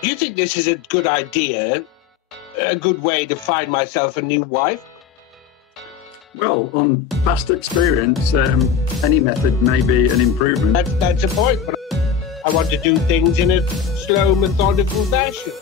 Do you think this is a good idea? A good way to find myself a new wife? Well, on past experience, um, any method may be an improvement. That's, that's the point, but I want to do things in a slow, methodical fashion.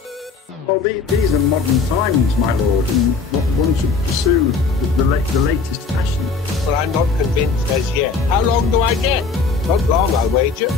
Well, the, these are modern times, my lord, and one should pursue the, the, la- the latest fashion. But I'm not convinced as yet. How long do I get? Not long, I'll wager.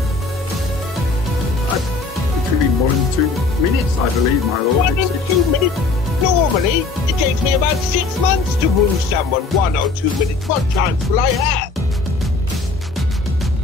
I, between one and two minutes, I believe, my lord. One It's- and two minutes? Normally, it takes me about six months to woo someone. One or two minutes. What chance will I have?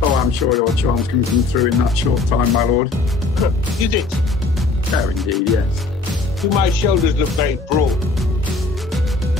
Oh, I'm sure your charms can come through in that short time, my lord. You think? Fair indeed, yes. Do my shoulders look very broad?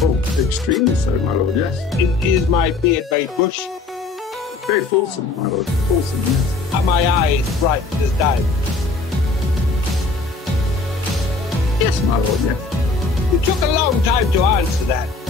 Oh, extremely so, my lord, yes. Is, is my beard very bush? Very fulsome, my lord. Fulsome, yes. Are my eyes bright as diamonds? My yes. You took a long time to answer that.